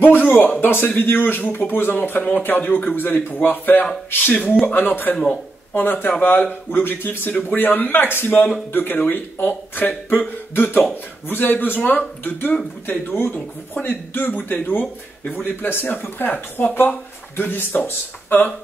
Bonjour, dans cette vidéo je vous propose un entraînement cardio que vous allez pouvoir faire chez vous, un entraînement en intervalle où l'objectif c'est de brûler un maximum de calories en très peu de temps. Vous avez besoin de deux bouteilles d'eau, donc vous prenez deux bouteilles d'eau et vous les placez à peu près à trois pas de distance. 1,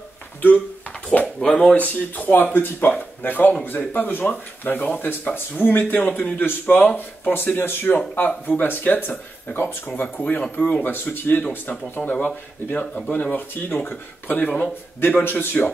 2, 3. Vraiment ici, trois petits pas. D'accord Donc vous n'avez pas besoin d'un grand espace. Vous mettez en tenue de sport. Pensez bien sûr à vos baskets. D'accord Parce qu'on va courir un peu, on va sautiller. Donc c'est important d'avoir eh un bon amorti. Donc prenez vraiment des bonnes chaussures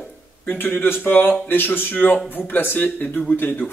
une tenue de sport, les chaussures, vous placez les deux bouteilles d'eau.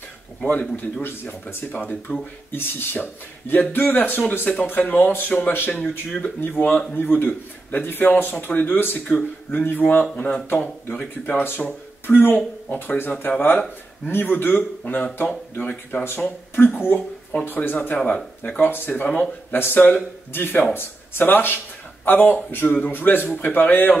Donc moi, les bouteilles d'eau, je les ai remplacées par des plots ici. Il y a deux versions de cet entraînement sur ma chaîne YouTube, niveau 1, niveau 2. La différence entre les deux, c'est que le niveau 1, on a un temps de récupération plus long entre les intervalles. Niveau 2, on a un temps de récupération plus court entre les intervalles. D'accord? C'est vraiment la seule différence. Ça marche? Avant, je, donc je vous laisse vous préparer. En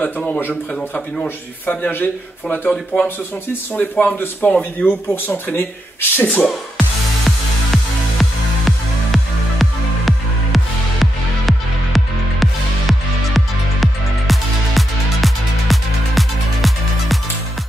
attendant, moi je me présente rapidement. Je suis Fabien G, fondateur du programme 66. Ce sont des programmes de sport en vidéo pour s'entraîner chez soi.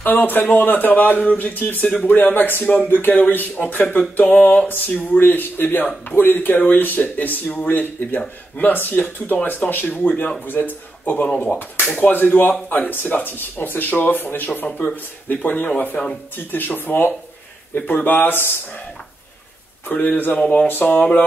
Un entraînement en intervalle l'objectif c'est de brûler un maximum de calories en très peu de temps. Si vous voulez eh bien, brûler des calories et si vous voulez eh bien, mincir tout en restant chez vous, eh bien, vous êtes au bon endroit. On croise les doigts, allez c'est parti. On s'échauffe, on échauffe un peu les poignets, on va faire un petit échauffement. Épaules basses, coller les avant-bras ensemble.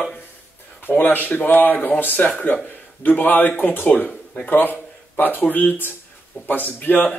On relâche les bras, grand cercle de bras avec contrôle. D'accord? Pas trop vite, on passe bien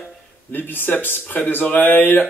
les biceps près des oreilles.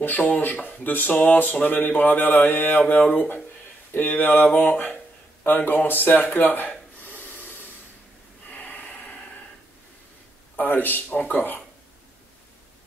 On change de sens, on amène les bras vers l'arrière, vers l'eau et vers l'avant. Un grand cercle. Allez, encore.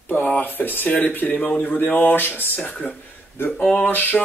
Parfait. Serrez les pieds et les mains au niveau des hanches. Cercle de hanches.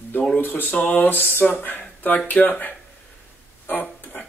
Dans l'autre sens. Tac.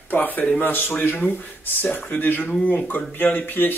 Parfait, les mains sur les genoux, cercle des genoux, on colle bien les pieds.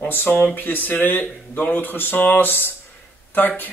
Ensemble, pieds serrés, dans l'autre sens, tac,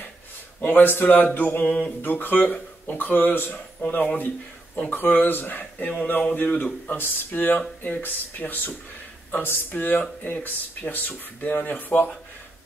on reste là, dos rond, dos creux, on creuse, on arrondit, on creuse et on arrondit le dos. Inspire, expire, souffle. Inspire, expire, souffle. Dernière fois,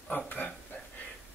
hop,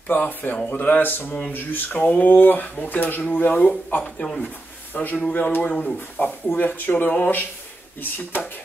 parfait, on redresse, on monte jusqu'en haut, montez un genou vers l'eau, hop, et on ouvre. Un genou vers l'eau et on ouvre. Hop, ouverture de hanche, Ici, tac.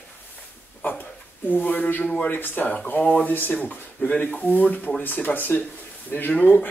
Hop. Ouvrez le genou à l'extérieur. Grandissez-vous. Levez les coudes pour laisser passer les genoux.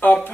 Hop.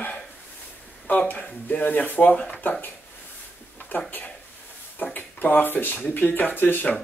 Hop. Dernière fois. Tac. Tac. Tac. Parfait. Les pieds écartés. Un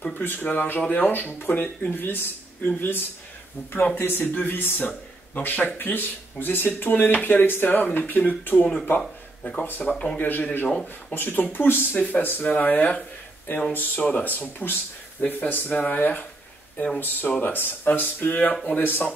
peu plus que la largeur des hanches. Vous prenez une vis. Une vis. Vous plantez ces deux vis dans chaque pied. Vous essayez de tourner les pieds à l'extérieur, mais les pieds ne tournent pas. D'accord? Ça va engager les jambes. Ensuite, on pousse les fesses vers l'arrière et on se redresse. On pousse les fesses vers l'arrière et on se redresse. Inspire, on descend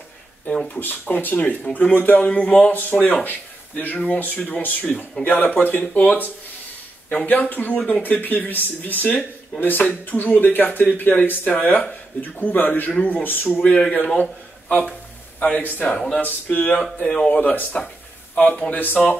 et on pousse. Continuez. Donc le moteur du mouvement sont les hanches. Les genoux ensuite vont suivre. On garde la poitrine haute et on garde toujours donc les pieds vissés. On essaye toujours d'écarter les pieds à l'extérieur et du coup ben, les genoux vont s'ouvrir également. Hop, à l'extérieur. On inspire et on redresse. Tac. Hop, on descend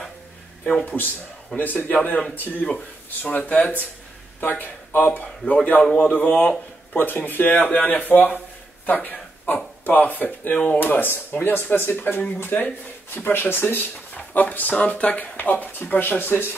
et on pousse. On essaie de garder un petit livre sur la tête. Tac, hop, le regard loin devant, poitrine fière, dernière fois, tac, hop, parfait. Et on redresse. On vient se placer près d'une bouteille, petit pas chassé, hop, simple, tac, hop, petit pas chassé,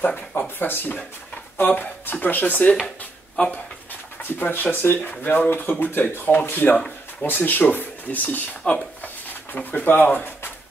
tac, hop, facile. Hop, petit pas chassé, hop, petit pas chassé vers l'autre bouteille, tranquille. Hein. On s'échauffe ici, hop, on prépare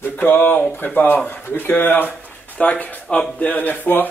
le corps, on prépare le cœur, tac, hop, dernière fois,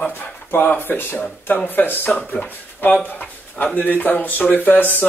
hop, Parfait. Talon fesses simple. Hop. Amenez les talons sur les fesses.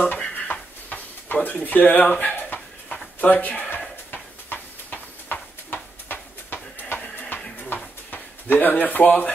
Poitrine fière. Tac. Dernière fois.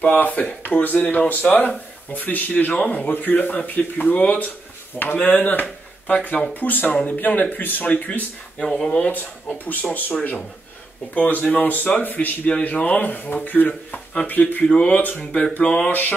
parfait. Posez les mains au sol. On fléchit les jambes. On recule un pied puis l'autre. On ramène. Tac. Là, on pousse. Hein. On est bien, on appuie sur les cuisses. Et on remonte en poussant sur les jambes. On pose les mains au sol, fléchit bien les jambes, on recule un pied puis l'autre, une belle planche.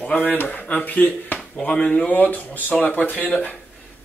On ramène un pied, on ramène l'autre, on sort la poitrine,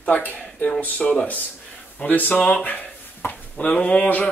tac, et on se redresse. On descend, on allonge,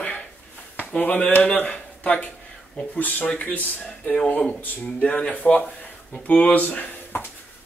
on ramène, tac, on pousse sur les cuisses et on remonte. Une dernière fois, on pose,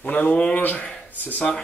on allonge, c'est ça.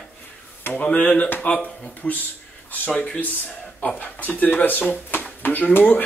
On ramène, hop, on pousse sur les cuisses, hop, petite élévation de genoux,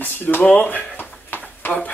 ici devant, hop,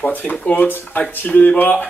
poitrine haute, activez les bras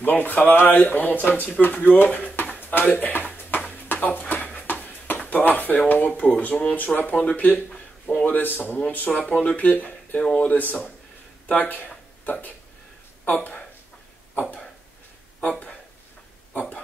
dans le travail, on monte un petit peu plus haut, allez, hop, parfait, on repose, on monte sur la pointe de pied, on redescend, on monte sur la pointe de pied et on redescend, tac, tac, hop, hop, hop, hop,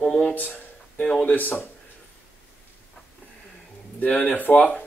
on monte et on descend. Dernière fois.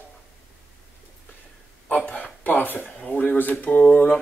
Hop, parfait. Roulez vos épaules.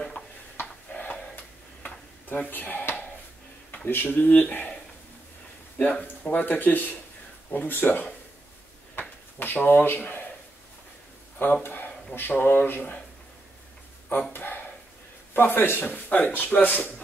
Tac. Les chevilles. Bien, on va attaquer en douceur. On change. Hop, on change. Hop. Parfait. Allez, je place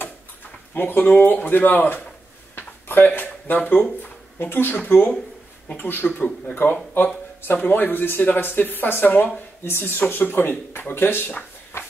mon chrono. On démarre près d'un peu haut. On touche le peu haut. On touche le peu haut. D'accord? Hop, simplement, et vous essayez de rester face à moi ici sur ce premier. Ok?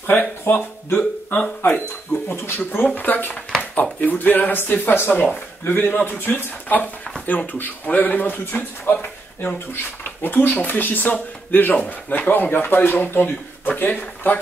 Prêt? 3, 2, 1, allez, go. On touche le plomb, tac, hop. Et vous devez rester face à moi. Levez les mains tout de suite, hop, et on touche. On lève les mains tout de suite, hop, et on touche. On touche en fléchissant les jambes, d'accord? On ne garde pas les jambes tendues, ok? Tac,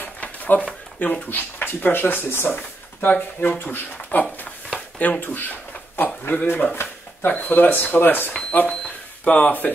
hop, et on touche. Petit pas chassé, simple. Tac, et on touche, hop, et on touche. Hop, levez les mains. Tac, redresse, redresse, hop, parfait.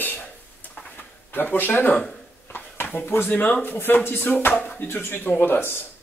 La prochaine, on pose les mains, on fait un petit saut, hop, et tout de suite on redresse.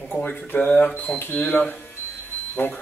Donc on récupère, tranquille. Donc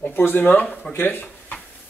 on pose les mains, ok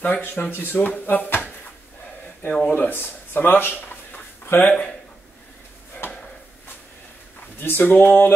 Tac, je fais un petit saut, hop, et on redresse. Ça marche? Prêt? 10 secondes.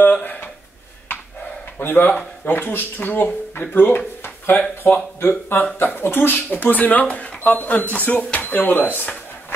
On y va. Et on touche toujours les plots. Prêt? 3, 2, 1, tac. On touche, on pose les mains, hop, un petit saut et on redresse.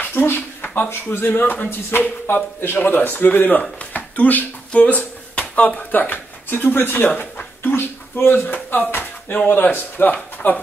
Je touche, hop, je pose les mains, un petit saut, hop, et je redresse. Levez les mains. Touche, pose, hop, tac. C'est tout petit, hein. Touche, pose, hop, et on redresse. Là, hop.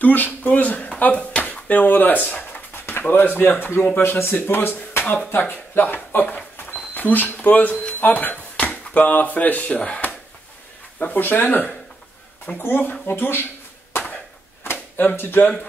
Touche, pose, hop, et on redresse. Redresse bien, toujours en pas chassé. Pose, hop, tac. Là, hop. Touche, pose, hop. Parfait. La prochaine, on court, on touche, un petit jump,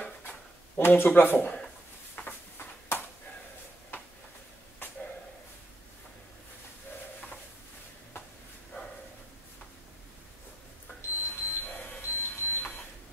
on monte au plafond.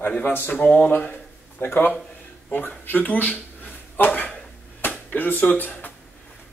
Allez, 20 secondes. D'accord? Donc, je touche, hop, et je saute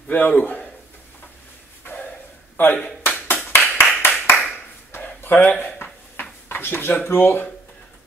vers l'eau. Allez. Prêt Touchez déjà le plot.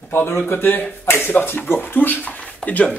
On part de l'autre côté. Allez, c'est parti. Go. Touche et jump.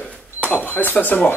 Hop, reste face à moi.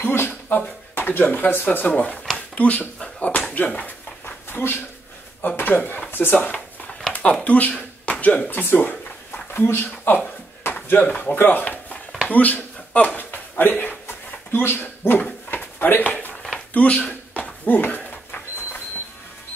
Touche, hop, et jump. Reste face à moi. Touche, hop, jump. Touche, hop, jump. C'est ça. Hop, touche, jump. Petit saut. Touche, hop, jump. Encore. Touche, hop. Allez. Touche, boum. Allez. Touche, boum.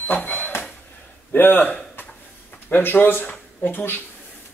Hop. Bien. Même chose, on touche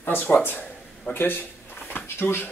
un squat. Ok? Je touche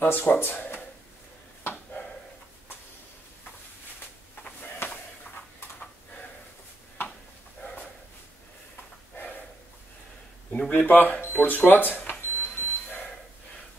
un squat. N'oubliez pas, pour le squat,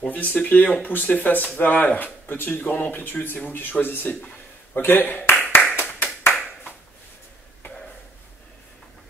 on visse les pieds, on pousse les fesses vers l'arrière. Petite, grande amplitude, c'est vous qui choisissez. Ok?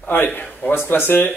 Allez, on va se placer.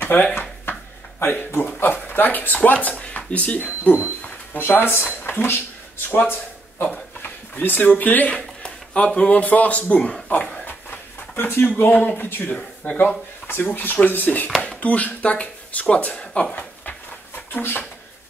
Prêt Allez, go. Hop, tac, squat. Ici, boum. On chasse, touche, squat, hop. Glissez vos pieds. Hop, moment de force, boum, hop. Petit ou grande amplitude, d'accord? C'est vous qui choisissez. Touche, tac, squat, hop. Touche,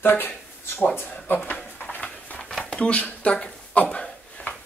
tac, squat, hop. Touche, tac, hop.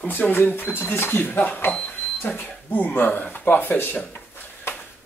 Comme si on faisait une petite esquive. Là, hop, tac, boum. Parfait.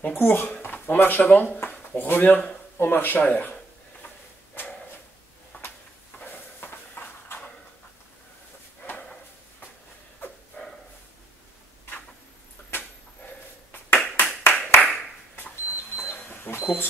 On court en marche avant, on revient en marche arrière.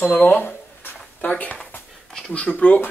En avant, tac, je touche le plot,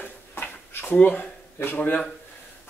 je cours et je reviens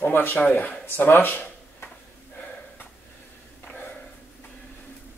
en marche arrière. Ça marche?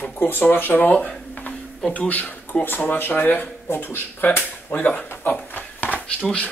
On course en marche avant, on touche, course en marche arrière, on touche. Prêt? On y va. Hop. Je touche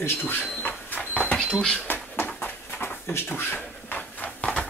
et je touche. Je touche et je touche.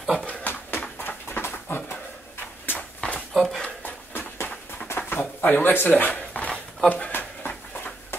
Hop. Hop. Hop. Hop. Allez, on accélère. Hop.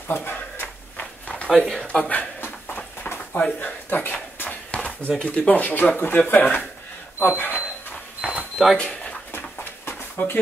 Hop. Allez, hop. Allez, tac. Ne vous inquiétez pas, on changera de côté après. Hein. Hop. Tac. Ok.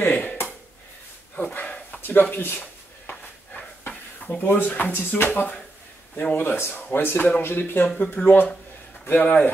Hop. Petit burpee. On pose, un petit saut, hop. Et on redresse. On va essayer d'allonger les pieds un peu plus loin vers l'arrière.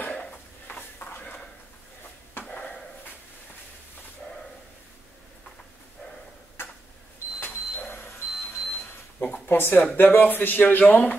Donc pensez à d'abord fléchir les jambes.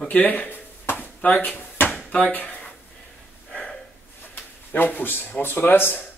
Ok Tac, tac. Et on pousse. On se redresse.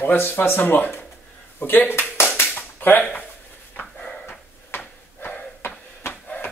On reste face à moi. Ok Prêt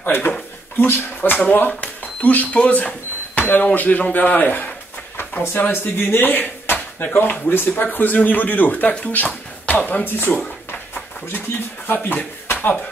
Allez, go. Touche, face à moi. Touche, pose. Et allonge les jambes vers l'arrière. Pensez à rester gainé. D'accord Vous laissez pas creuser au niveau du dos. Tac, touche. Hop, un petit saut. Objectif rapide. Hop.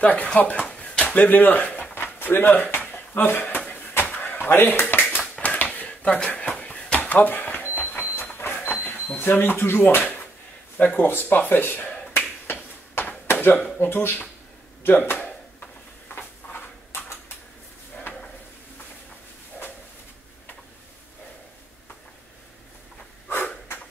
Tac, hop. Lève les mains. Les mains. Hop. Allez. Tac. Hop. On termine toujours la course. Parfait. Jump. On touche. Jump.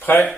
Prêt?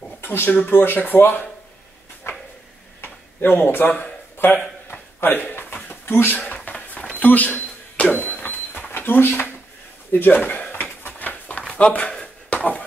On touche le plot à chaque fois. Et on monte. Hein. Prêt? Allez. Touche, touche, jump. Touche et jump. Hop, hop.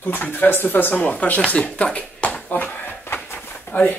Tout de suite, reste face à moi, pas chasser. Tac. Hop. Allez.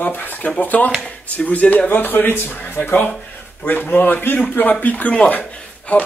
Hop. Ce qui est important, c'est vous allez à votre rythme. D'accord Vous pouvez être moins rapide ou plus rapide que moi. Hop.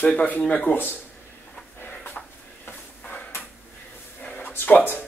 J'avais pas fini ma course. Squat.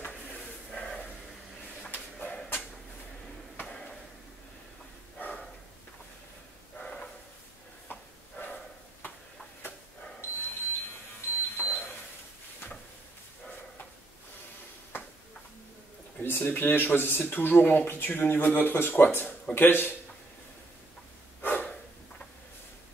Vissez les choisissez toujours l'amplitude au niveau de votre squat. Ok?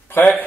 Prêt?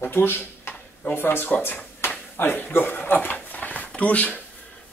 On touche et on fait un squat. Allez, go, hop. Touche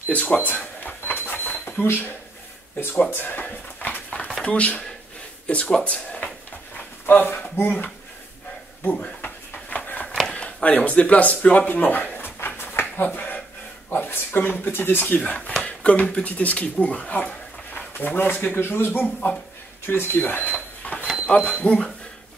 et squat. Touche et squat. Touche et squat. Hop, boum, boum. Allez, on se déplace plus rapidement. Hop, hop, c'est comme une petite esquive. Comme une petite esquive, boum, hop. On vous lance quelque chose, boum, hop, tu l'esquives. Hop, boum,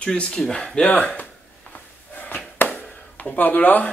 tu l'esquives. Bien. On part de là.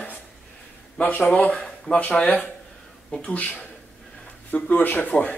Marche avant, marche arrière. On touche le plot à chaque fois.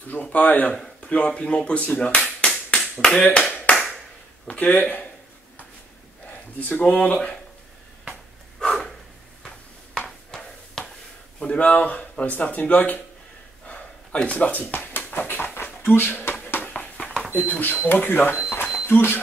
Toujours pareil, hein, plus rapidement possible. hein. Ok, ok, 10 secondes. On démarre dans les starting blocks. Allez, c'est parti. Tac. Touche et touche. On recule. Hein. Touche.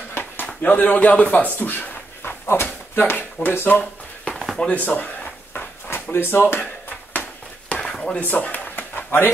Gardez le regard de face. Touche. Hop. Tac. On descend. On descend. On descend. On descend. Allez.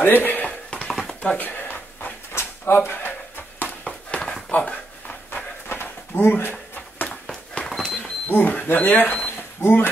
Allez. Tac. Hop. Boum. Boum. Dernière. Boum.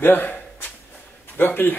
Bien. Burpee.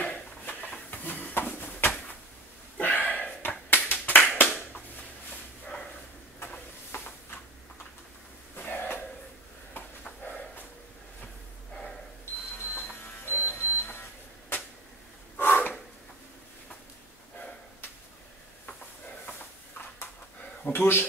On touche.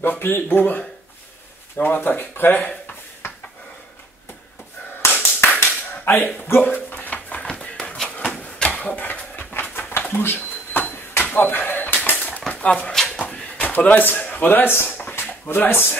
Burpee, boum. Et on attaque. Prêt? Allez, go Hop. Touche. Hop. Hop. Redresse. Redresse. Redresse.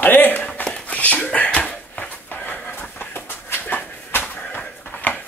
Allez.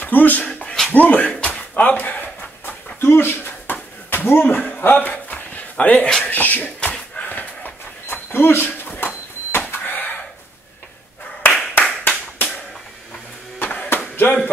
Touche. Boum. Hop. Touche. Boum. Hop. Allez. Touche. Jump.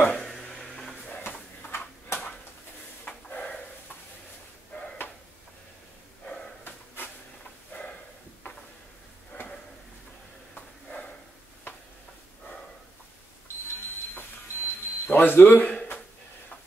Il en reste deux.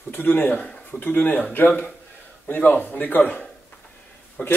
Faut tout donner. Hein. Faut tout donner. Hein. Jump. On y va. On décolle. Ok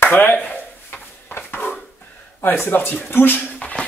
Prêt Allez, c'est parti. Touche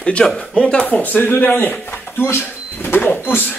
et jump. Monte à fond. C'est les deux derniers. Touche et bon, pousse.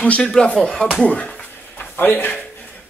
Touchez le plafond. Hop, boum. Allez,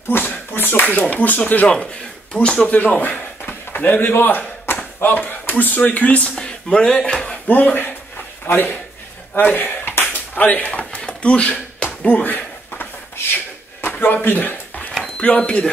pousse, pousse sur tes jambes, pousse sur tes jambes, pousse sur tes jambes. Lève les bras. Hop, pousse sur les cuisses. Mollet. Boum. Allez, allez, allez. Touche. Boum. Plus rapide. Plus rapide.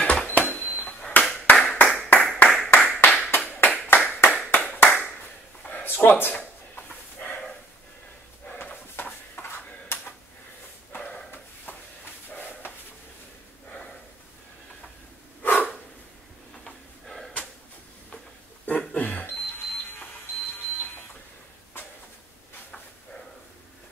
Squat.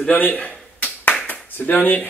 C'est le dernier. C'est le dernier.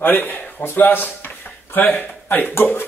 Allez, on se place. Prêt? Allez, go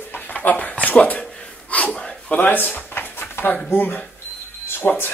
Hop, squat. Redresse. Tac, boum. Squat.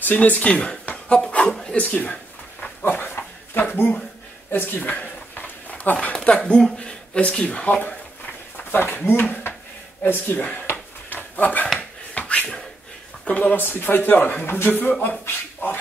C'est une esquive. Hop, esquive. Hop, tac, boum. Esquive. Hop, tac, boum. Esquive. Hop, tac, boum. Esquive. Hop. Comme dans Street Fighter, une boule de feu. Hop, hop.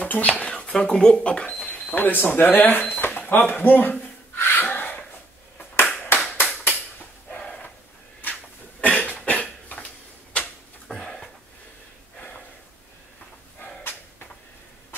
On touche. Un combo. Hop. On descend. Derrière. Hop, boum.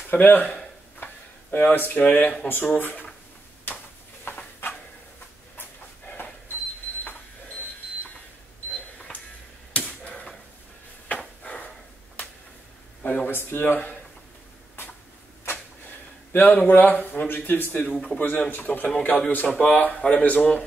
Très bien. Allez, respirez, on souffle. Allez, on respire. Bien, donc voilà, mon objectif c'était de vous proposer un petit entraînement cardio sympa à la maison.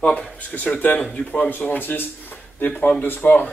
Hop, puisque c'est le thème du programme 66, des programmes de sport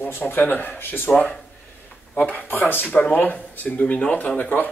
où on s'entraîne chez soi. Hop, principalement, c'est une dominante, hein, d'accord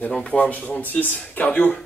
Il y a dans le programme 66 cardio,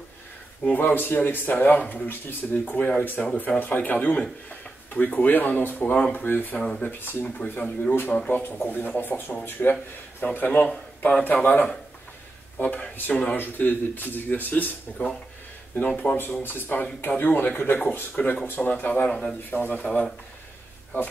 où on va aussi à l'extérieur. L'objectif c'est d'aller courir à l'extérieur, de faire un travail cardio, mais vous pouvez courir hein, dans ce programme, vous pouvez faire de la piscine, vous pouvez faire du vélo, peu importe, on combine renforcement musculaire et entraînement par intervalle. Hop, ici on a rajouté des petits exercices, d'accord Mais dans le programme 66 cardio, on n'a que de la course, que de la course en intervalle, on a différents intervalles. Hop,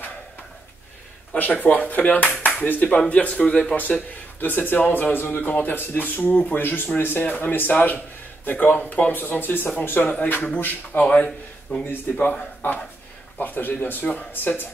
à chaque fois. Très bien. N'hésitez pas à me dire ce que vous avez pensé de cette séance dans la zone de commentaires ci-dessous. Vous pouvez juste me laisser un message. D'accord Programme 66, ça fonctionne avec le bouche à oreille. Donc n'hésitez pas à partager bien sûr cette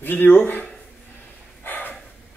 vidéo.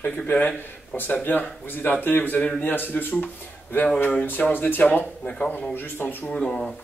Récupérez. Pensez à bien vous hydrater. Vous avez le lien ci-dessous vers euh, une séance d'étirement. D'accord? Donc juste en dessous dans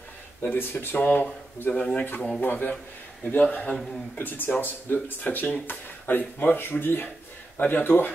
la description, vous avez un lien qui vous renvoie vers eh bien, une petite séance de stretching. Allez, moi je vous dis à bientôt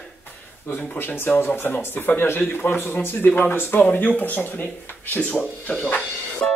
dans une prochaine séance d'entraînement. C'était Fabien G du programme 66 des programmes de sport en vidéo pour s'entraîner chez soi. Ciao, ciao.